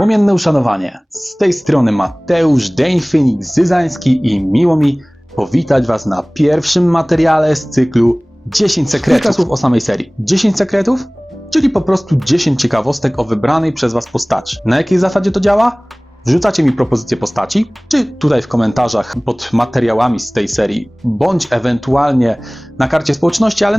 Płomienne uszanowanie. Z tej strony Mateusz Dejnfynik Zyzański i miło mi powitać Was na pierwszym materiale z cyklu 10 sekretów. Kilka słów o samej serii. 10 sekretów, czyli po prostu 10 ciekawostek o wybranej przez Was postaci. Na jakiej zasadzie to działa? Wrzucacie mi propozycje postaci, czy tutaj w komentarzach pod materiałami z tej serii, bądź ewentualnie na karcie społeczności, ale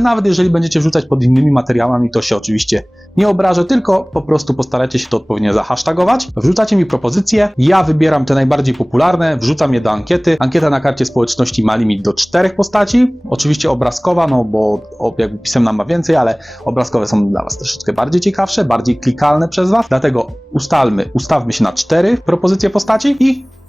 nawet jeżeli będziecie wrzucać pod innymi materiałami, to się oczywiście nie obrażę, tylko po prostu postarajcie się to odpowiednio zahasztagować. Wrzucacie mi propozycje, ja wybieram te najbardziej popularne, wrzucam je do ankiety. Ankieta na karcie społeczności ma limit do czterech postaci, oczywiście obrazkowa, no bo jakby pisemna ma więcej, ale obrazkowe są dla Was troszeczkę bardziej ciekawsze, bardziej klikalne przez Was, dlatego ustalmy, ustawmy się na cztery propozycje postaci i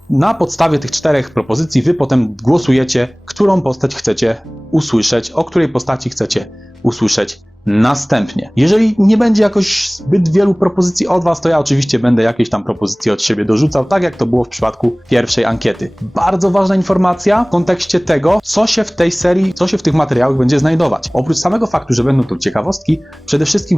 na podstawie tych czterech propozycji wy potem głosujecie, którą postać chcecie usłyszeć, o której postaci chcecie usłyszeć następnie. Jeżeli nie będzie jakoś zbyt wielu propozycji od Was, to ja oczywiście będę jakieś tam propozycje od siebie dorzucał, tak jak to było w przypadku pierwszej ankiety. Bardzo ważna informacja w kontekście tego, co się w tej serii, co się w tych materiałach będzie znajdować. Oprócz samego faktu, że będą to ciekawostki, przede wszystkim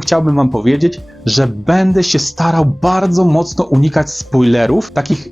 chciałbym Wam powiedzieć, że będę się starał bardzo mocno unikać spoilerów, takich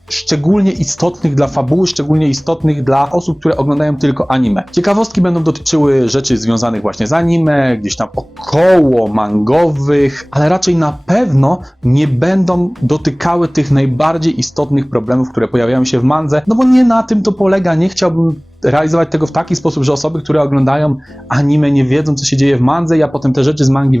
szczególnie istotnych dla fabuły, szczególnie istotnych dla osób, które oglądają tylko anime. Ciekawostki będą dotyczyły rzeczy związanych właśnie z anime, gdzieś tam około mangowych, ale raczej na pewno nie będą dotykały tych najbardziej istotnych problemów, które pojawiają się w mandze, no bo nie na tym to polega. Nie chciałbym realizować tego w taki sposób, że osoby, które oglądają anime, nie wiedzą, co się dzieje w mandze. Ja potem te rzeczy z mangi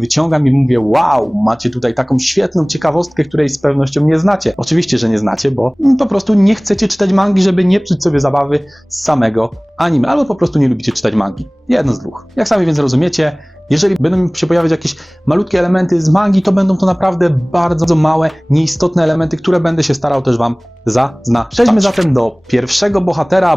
wyciągam i mówię: Wow, macie tutaj taką świetną ciekawostkę, której z pewnością nie znacie. Oczywiście, że nie znacie, bo po prostu nie chcecie czytać mangi, żeby nie psuć sobie zabawy z samego anime, albo po prostu nie lubicie czytać mangi. Jedno z dwóch. Jak sami więc rozumiecie, jeżeli będą się pojawiać jakieś malutkie elementy z mangi, to będą to naprawdę bardzo małe, nieistotne elementy, które będę się starał też Wam zaznaczyć. Przejdźmy zatem do pierwszego bohatera,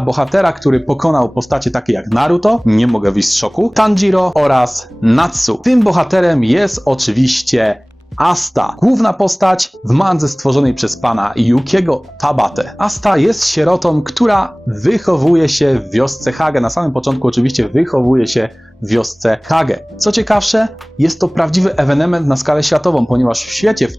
bohatera, który pokonał postacie takie jak Naruto, nie mogę wyjść z szoku, Tanjiro oraz Natsu. Tym bohaterem jest oczywiście Asta, główna postać w mandze stworzonej przez pana Yukiego Tabate. Asta jest sierotą, która wychowuje się w wiosce Hage. Na samym początku oczywiście wychowuje się wiosce Hage. Co ciekawsze, jest to prawdziwy ewenement na skalę światową, ponieważ w świecie, w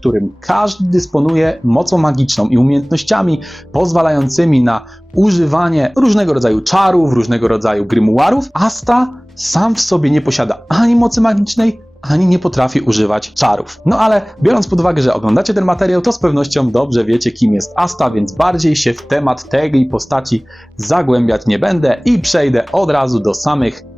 którym każdy dysponuje mocą magiczną i umiejętnościami pozwalającymi na używanie różnego rodzaju czarów, różnego rodzaju grymuarów, Asta sam w sobie nie posiada ani mocy magicznej, ani nie potrafi używać czarów. No ale biorąc pod uwagę, że oglądacie ten materiał, to z pewnością dobrze wiecie, kim jest Asta, więc bardziej się w temat tej postaci zagłębiać nie będę i przejdę od razu do samych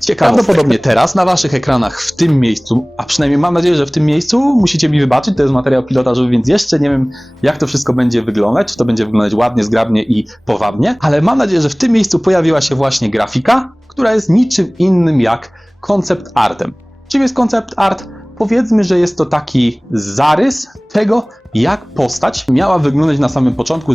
ciekawostek. Prawdopodobnie teraz na waszych ekranach w tym miejscu, a przynajmniej mam nadzieję, że w tym miejscu musicie mi wybaczyć, to jest materiał pilotażowy, więc jeszcze nie wiem, jak to wszystko będzie wyglądać, czy to będzie wyglądać ładnie, zgrabnie i powabnie, ale mam nadzieję, że w tym miejscu pojawiła się właśnie grafika, która jest niczym innym jak koncept artem. Czym jest koncept art? Powiedzmy, że jest to taki zarys tego, jak postać miała wyglądać na samym początku,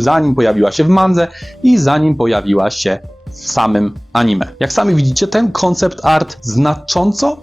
zanim pojawiła się w mandze i zanim pojawiła się w samym anime. Jak sami widzicie, ten koncept art znacząco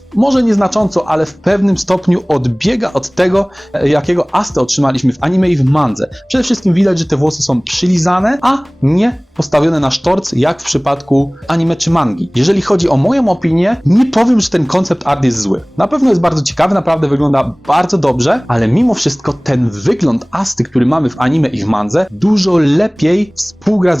może nieznacząco, ale w pewnym stopniu odbiega od tego, jakiego astę otrzymaliśmy w anime i w mandze. Przede wszystkim widać, że te włosy są przylizane, a nie postawione na sztorc, jak w przypadku anime czy mangi. Jeżeli chodzi o moją opinię, nie powiem, że ten koncept art jest zły. Na pewno jest bardzo ciekawy, naprawdę wygląda bardzo dobrze, ale mimo wszystko ten wygląd Asty, który mamy w anime i w mandze, dużo lepiej współgra z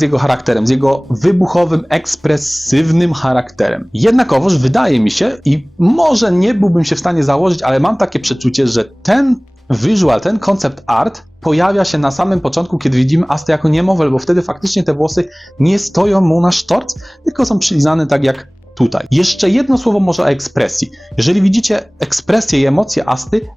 jego charakterem, z jego wybuchowym, ekspresywnym charakterem. Jednakowoż wydaje mi się, i może nie byłbym się w stanie założyć, ale mam takie przeczucie, że ten visual, ten koncept art pojawia się na samym początku, kiedy widzimy Astę jako niemowlę, bo wtedy faktycznie te włosy nie stoją mu na sztorc, tylko są przylizane tak jak tutaj. Jeszcze jedno słowo może o ekspresji. Jeżeli widzicie ekspresję i emocje Asty,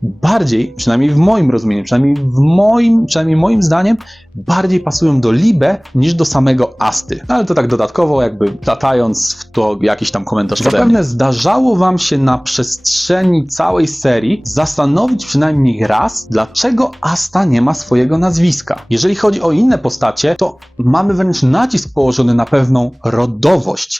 bardziej, przynajmniej w moim rozumieniu, przynajmniej w moim, przynajmniej moim zdaniem, bardziej pasują do Libe niż do samego Asty. Ale to tak dodatkowo, jakby latając w to jakiś tam komentarz. Zapewne zdarzało Wam się na przestrzeni całej serii zastanowić przynajmniej raz, dlaczego Asta nie ma swojego nazwiska. Jeżeli chodzi o inne postacie, to mamy wręcz nacisk położony na pewną rodowość.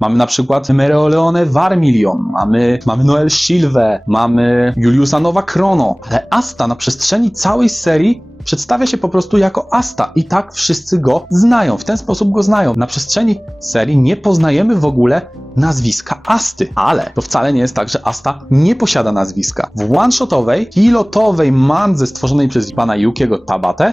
Mamy na przykład Mereo Leone Varmilion, mamy, Noel Silve, mamy Juliusa Nowa Chrono, ale Asta na przestrzeni całej serii przedstawia się po prostu jako Asta i tak wszyscy go znają, w ten sposób go znają. Na przestrzeni serii nie poznajemy w ogóle nazwiska Asty. Ale to wcale nie jest tak, że Asta nie posiada nazwiska. W one-shotowej, pilotowej mandze stworzonej przez pana Yukiego Tabate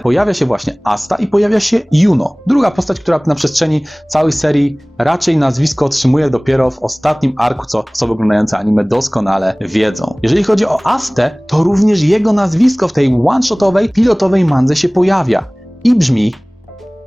pojawia się właśnie Asta i pojawia się Juno. Druga postać, która na przestrzeni całej serii raczej nazwisko otrzymuje dopiero w ostatnim arku, co osoby oglądające anime doskonale wiedzą. Jeżeli chodzi o Astę, to również jego nazwisko w tej one-shotowej, pilotowej mandze się pojawia i brzmi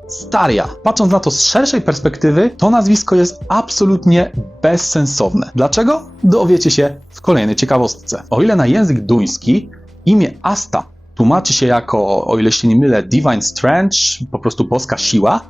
Staria. Patrząc na to z szerszej perspektywy, to nazwisko jest absolutnie bezsensowne. Dlaczego? Dowiecie się w kolejnej ciekawostce. O ile na język duński imię Asta tłumaczy się jako, o ile się nie mylę, Divine Strength, po prostu boska siła,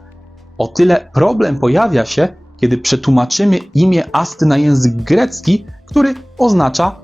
o tyle problem pojawia się, kiedy przetłumaczymy imię Asty na język grecki, który oznacza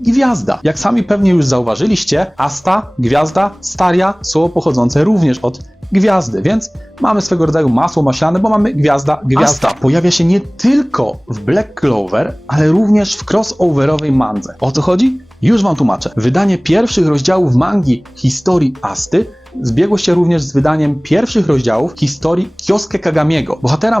gwiazda. Jak sami pewnie już zauważyliście, Asta, gwiazda, Staria słowo pochodzące również od gwiazdy, więc mamy swego rodzaju masło maślane, bo mamy gwiazda, gwiazda. Asta pojawia się nie tylko w Black Clover, ale również w crossoverowej mandze. O co chodzi? Już wam tłumaczę. Wydanie pierwszych rozdziałów mangi historii Asty zbiegło się również z wydaniem pierwszych rozdziałów historii Kyosuke Kagamiego, bohatera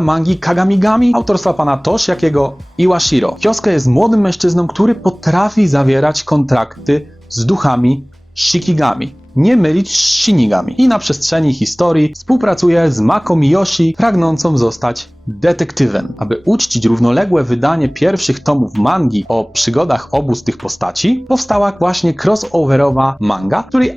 mangi Kagamigami autorstwa pana Toshiakiego Iwashiro. Kyosuke jest młodym mężczyzną, który potrafi zawierać kontrakty z duchami Shikigami. Nie mylić z Shinigami. I na przestrzeni historii współpracuje z Mako Miyoshi, pragnącą zostać detektywem. Aby uczcić równoległe wydanie pierwszych tomów mangi o przygodach obu z tych postaci, powstała właśnie crossoverowa manga, której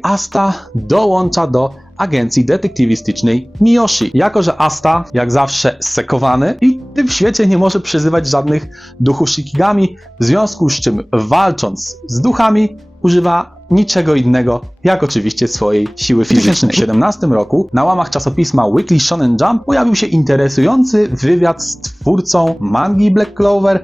Asta dołącza do agencji detektywistycznej Miyoshi. Jako, że Asta, jak zawsze, sekowany i w tym świecie nie może przyzywać żadnych duchów Shikigami, w związku z czym walcząc z duchami, używa niczego innego, jak oczywiście swojej siły fizycznej. W 2017 roku na łamach czasopisma Weekly Shonen Jump pojawił się interesujący wywiad z twórcą mangi Black Clover,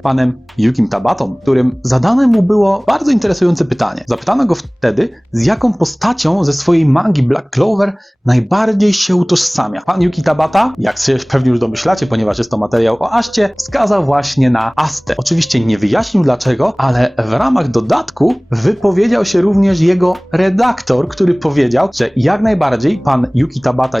panem Yukim Tabatą, którym zadane mu było bardzo interesujące pytanie. Zapytano go wtedy, z jaką postacią ze swojej mangi Black Clover najbardziej się utożsamia. Pan Yuki Tabata, jak się pewnie już domyślacie, ponieważ jest to materiał o Aście, wskazał właśnie na Astę. Oczywiście nie wyjaśnił dlaczego, ale w ramach dodatku wypowiedział się również jego redaktor, który powiedział, że jak najbardziej pan Yuki Tabata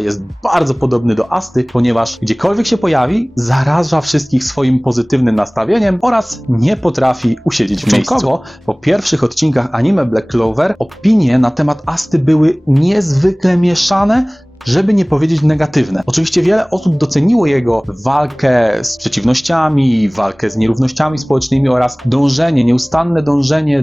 jest bardzo podobny do Asty, ponieważ gdziekolwiek się pojawi, zaraża wszystkich swoim pozytywnym nastawieniem oraz nie potrafi usiedzieć w miejscu. Po pierwszych odcinkach anime Black Clover opinie na temat Asty były niezwykle mieszane, żeby nie powiedzieć negatywne. Oczywiście wiele osób doceniło jego walkę z przeciwnościami, walkę z nierównościami społecznymi oraz dążenie, nieustanne dążenie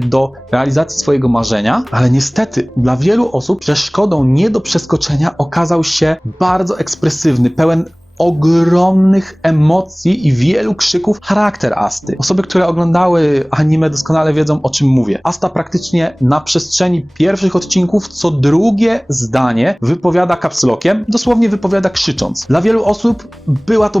do realizacji swojego marzenia, ale niestety dla wielu osób przeszkodą nie do przeskoczenia okazał się bardzo ekspresywny, pełen ogromnych emocji i wielu krzyków charakter Asty. Osoby, które oglądały anime doskonale wiedzą o czym mówię. Asta praktycznie na przestrzeni pierwszych odcinków co drugie zdanie wypowiada kapslokiem, dosłownie wypowiada krzycząc. Dla wielu osób była to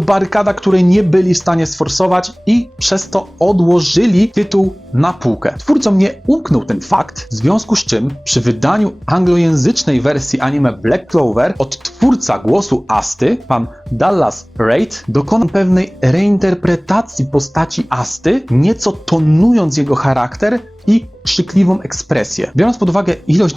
barykada, której nie byli w stanie sforsować i przez to odłożyli tytuł na półkę. Twórcom nie umknął ten fakt, w związku z czym przy wydaniu anglojęzycznej wersji anime Black Clover od twórca głosu Asty, pan Dallas Raid, dokonał pewnej reinterpretacji postaci Asty, nieco tonując jego charakter i krzykliwą ekspresję. Biorąc pod uwagę ilość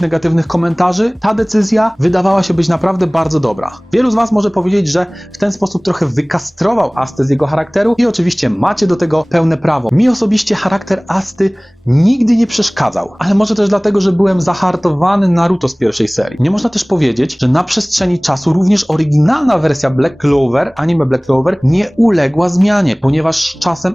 negatywnych komentarzy, ta decyzja wydawała się być naprawdę bardzo dobra. Wielu z Was może powiedzieć, że w ten sposób trochę wykastrował Astę z jego charakteru i oczywiście macie do tego pełne prawo. Mi osobiście charakter Asty nigdy nie przeszkadzał, ale może też dlatego, że byłem zahartowany Naruto z pierwszej serii. Nie można też powiedzieć, że na przestrzeni czasu również oryginalna wersja Black Clover, anime Black Clover, nie uległa zmianie, ponieważ czasem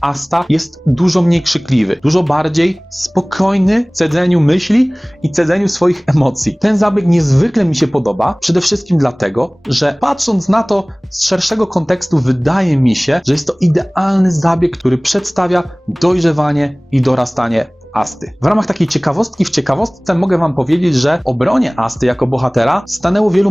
Asta jest dużo mniej krzykliwy, dużo bardziej spokojny w cedzeniu myśli i cedzeniu swoich emocji. Ten zabieg niezwykle mi się podoba, przede wszystkim dlatego, że patrząc na to z szerszego kontekstu, wydaje mi się, że jest to idealny zabieg, który przedstawia dojrzewanie i dorastanie Asty. W ramach takiej ciekawostki w ciekawostce mogę wam powiedzieć, że obronie Asty jako bohatera stanęło wielu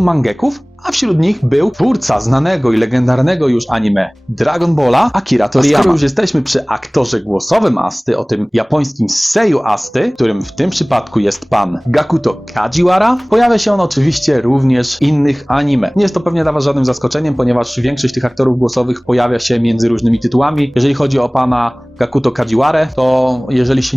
mangeków, a wśród nich był twórca znanego i legendarnego już anime Dragon Balla, Akira Toriyama. A skoro już jesteśmy przy aktorze głosowym Asty, o tym japońskim seiju Asty, którym w tym przypadku jest pan Gakuto Kajiwara, pojawia się on oczywiście również w innych anime. Nie jest to pewnie dla was żadnym zaskoczeniem, ponieważ większość tych aktorów głosowych pojawia się między różnymi tytułami. Jeżeli chodzi o pana Gakuto Kajiware, to jeżeli się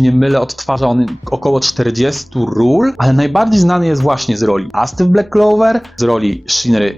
nie mylę, odtwarza on około 40 ról, ale najbardziej znany jest właśnie z roli Asty w Black Clover, z roli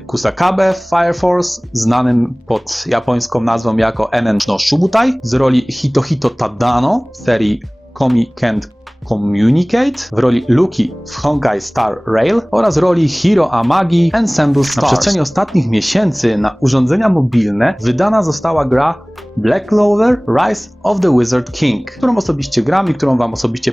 Kusakabe w Fire Force, znanym pod japońską nazwą jako Enen no Shubutai, z roli Hitohito Tadano w serii Komi Kent Communicate, w roli Luki w Honkai Star Rail oraz roli Hiro Amagi Ensemble Stars. Na przestrzeni ostatnich miesięcy na urządzenia mobilne wydana została gra Black Clover Rise of the Wizard King, którą osobiście gram i którą Wam osobiście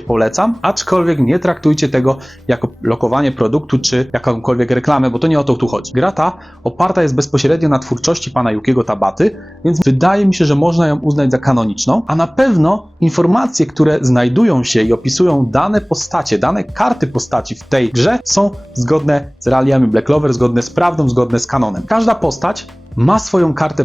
polecam, aczkolwiek nie traktujcie tego jako lokowanie produktu czy jakąkolwiek reklamę, bo to nie o to tu chodzi. Gra ta oparta jest bezpośrednio na twórczości pana Yukiego Tabaty, więc wydaje mi się, że można ją uznać za kanoniczną, a na pewno informacje, które znajdują się i opisują dane postacie, dane karty postaci w tej grze są zgodne z realiami Black Clover, zgodne z prawdą, zgodne z kanonem. Każda postać ma swoją kartę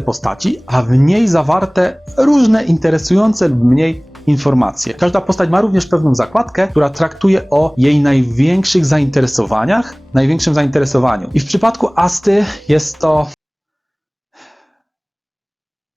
postaci, a w niej zawarte różne interesujące lub mniej informacje. Każda postać ma również pewną zakładkę, która traktuje o jej największych zainteresowaniach, największym zainteresowaniu. I w przypadku Asty jest to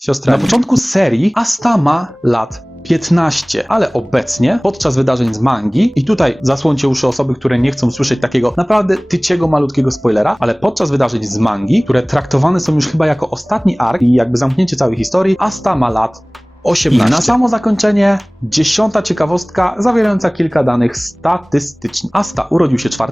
siostra. Na początku serii Asta ma lat 15, ale obecnie, podczas wydarzeń z mangi, i tutaj zasłońcie uszy osoby, które nie chcą słyszeć takiego naprawdę tyciego, malutkiego spoilera, ale podczas wydarzeń z mangi, które traktowane są już chyba jako ostatni ark i jakby zamknięcie całej historii, Asta ma lat 18. I na samo zakończenie dziesiąta ciekawostka zawierająca kilka danych statystycznych. Asta urodził się 4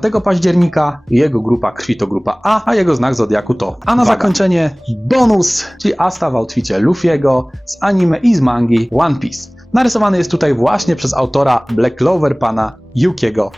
października, jego grupa krwi to grupa A, a jego znak zodiaku to. A na Waga. zakończenie bonus, czyli Asta w outficie Luffy'ego z anime i z mangi One Piece. Narysowany jest tutaj właśnie przez autora Black Clover pana Yukiego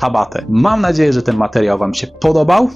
Tabate. Mam nadzieję, że ten materiał Wam się podobał.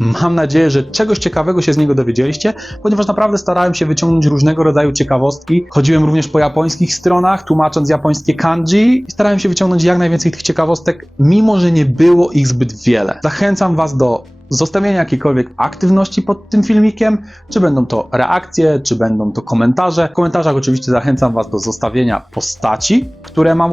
Mam nadzieję, że czegoś ciekawego się z niego dowiedzieliście, ponieważ naprawdę starałem się wyciągnąć różnego rodzaju ciekawostki. Chodziłem również po japońskich stronach, tłumacząc japońskie kanji i starałem się wyciągnąć jak najwięcej tych ciekawostek, mimo że nie było ich zbyt wiele. Zachęcam Was do zostawienia jakiejkolwiek aktywności pod tym filmikiem, czy będą to reakcje, czy będą to komentarze. W komentarzach oczywiście zachęcam Was do zostawienia postaci, które mam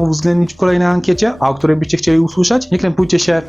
uwzględnić w kolejnej ankiecie, a o której byście chcieli usłyszeć. Nie krępujcie się,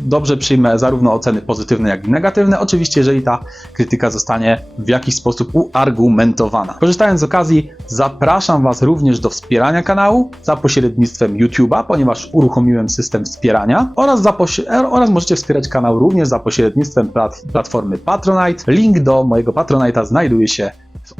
dobrze przyjmę zarówno oceny pozytywne, jak i negatywne. Oczywiście, jeżeli ta krytyka zostanie w jakiś sposób uargumentowana. Korzystając z okazji, zapraszam Was również do wspierania kanału za pośrednictwem YouTube'a, ponieważ uruchomiłem system wspierania oraz, za poś- oraz możecie wspierać kanał również za pośrednictwem plat- platformy Patronite. Link do mojego Patronite'a znajduje się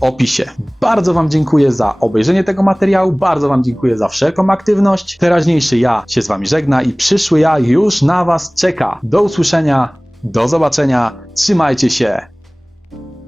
opisie. Bardzo Wam dziękuję za obejrzenie tego materiału, bardzo Wam dziękuję za wszelką aktywność. Teraźniejszy ja się z Wami żegna i przyszły ja już na Was czeka. Do usłyszenia, do zobaczenia, trzymajcie się.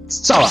Strzała!